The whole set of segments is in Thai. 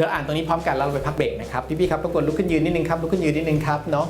ดี๋ยวอ่านตรงนี้พร้อมกันแล้วเราไปพักเบรกนะครับพี่ๆครับรบกวนลุกขึ้นยืนนิดนึงครับลุกขึ้นยืนนิดนึงครับเนาะ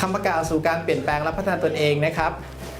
คำประกาศสู่การเปลี่ยนแปลงและพัฒนาตนเองนะครับ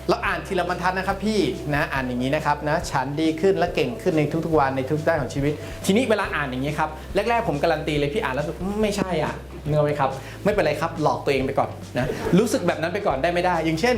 เราอ่านทีละบรรทัดนะครับพี่นะอ่านอย่างนี้นะครับนะฉันดีขึ้นและเก่งขึ้นในทุกๆวันในทุกด้านของชีวิต ทีนี้เวลาอ่านอย่างนี้ครับแรกๆผมการันตีเลยพี่อ่านแล้วรู้สึกไม่ใช่อะเนื้อไหมครับไม่เป็นไรครับหลอกตัวเองไปก่อนนะรู้สึกแบบนั้นไปก่อนได้ไม่ได้ อย่างเช่น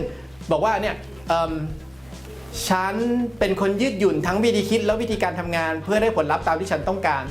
บอกว่าเนี่ยฉันเป็นคนยืดหยุ่นทั้งวิธีคิดและวิธีการทำงาน เพื่อได้ผลลัพธ์ตามที่ฉันต้องการ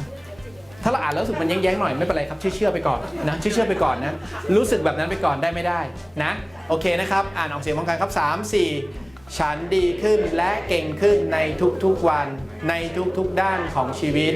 ถ้าเราอ่านแล้วรู้สึกมันแย้งๆหน่อยไม่เป็นไรครับเชื่อๆไปก่อนนะเชื่อๆไปก่อนนะรู้สึกแบบนั้นไปก่อนได้ไม่ได้นะโอเคนะครับอ่านออกเสียงพร้อมกันครับ 3 4 ฉันดีขึ้นและเก่งขึ้นในทุกๆวันในทุกๆด้านของชีวิต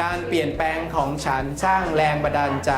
การเปลี่ยนแปลงของฉันสร้างแรงบันดาลใจ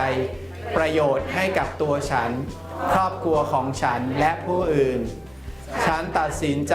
ประโยชน์ให้กับตัวฉัน ครอบครัวของฉันและผู้อื่น ฉันตัดสินใจ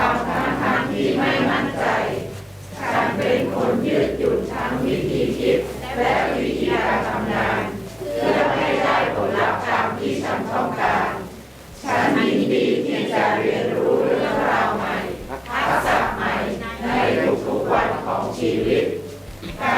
กา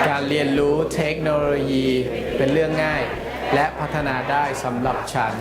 การเรียนรู้เทคโนโลยีเป็นเรื่องง่าย และพัฒนาได้สำหรับฉัน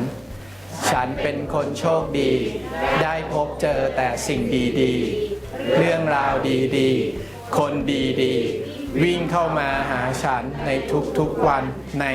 ฉันเป็นคนโชคดี ได้พบเจอแต่สิ่งดีๆ เรื่องราวดีๆ คนดีๆ วิ่งเข้ามาหาฉันในทุกๆวันใน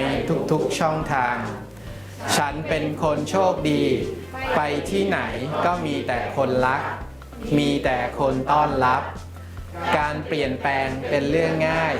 ทุกๆช่องทาง ฉันเป็นคนโชคดี ไปที่ไหนก็มีแต่คนรัก มีแต่คนต้อนรับ การเปลี่ยนแปลงเป็นเรื่องง่าย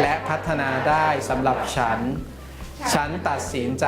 และพัฒนาได้สำหรับฉัน ฉันตัดสินใจ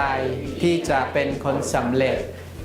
ที่จะเป็นคนสำเร็จ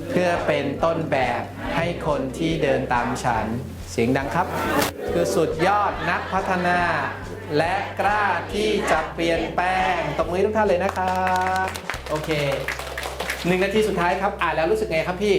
เพื่อเป็นต้นแบบให้คนที่เดินตามฉัน เสียงดังครับ คือสุดยอดนักพัฒนา และกล้าที่จะเปลี่ยนแปลงตบมือทุกท่านเลยนะครับ โอเคหนึ่งนาทีสุดท้ายครับ อ่านแล้วรู้สึกไงครับพี่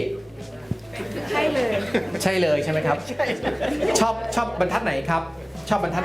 ใช่เลย ใช่เลยใช่ไหมครับ ชอบชอบบรรทัดไหนครับ ชอบบรรทัด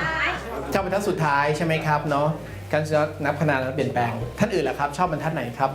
ชอบบรรทัดสุดท้ายใช่ไหมครับเนาะการจะนับคะแนนและเปลี่ยนแปลง ท่านอื่นล่ะครับ ชอบบรรทัดไหนครับ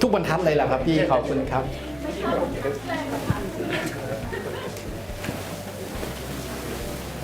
ทุกบรรทัดเลยแหละครับพี่ขอบคุณครับ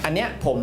อันเนี้ยผม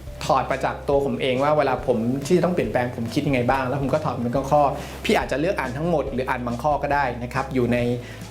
ถ อดมาจากตัวผมเองว่าเวลาผมที่จะต้องเปลี่ยนแปลงผมคิดยังไงบ้าง แล้วผมก็ถอดเป็นข้อๆพี่อาจจะเลือกอ่านทั้งหมดหรืออ่านบางข้อก็ได้นะครับอยู่ใน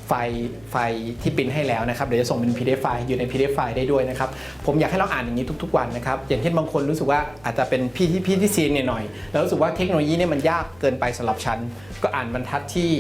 ไฟล์ไฟล์ที่ปิ้นให้แล้วนะครับเดี๋ยวจะส่งเป็น PDF ไฟล์อยู่ใน PDF ไฟล์ได้ด้วยนะครับผมอยากให้เราอ่านอย่างนี้ทุก ๆ วันนะครับอย่างเช่นบางคนรู้สึกว่าอาจจะเป็นพี่ที่พี่ที่ซีนเนี่ยหน่อยแล้วรู้สึกว่าเทคโนโลยีเนี่ยมันยากเกินไปสำหรับฉันก็อ่านบรรทัดที่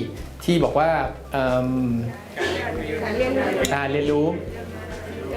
ที่บอกว่าการเรียนรู้อ่าเรียนรู้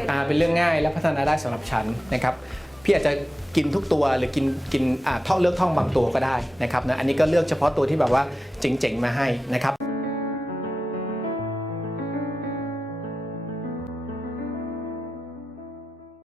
อ่าเป็นเรื่องง่ายและพัฒนาได้สำหรับฉันนะครับพี่อาจจะ กินทุกตัวหรือกินกินอ่าท่องเลือกท่องบางตัวก็ได้นะครับนะอันนี้ก็เลือกเฉพาะตัวที่แบบว่าเจ๋งๆมาให้นะครับ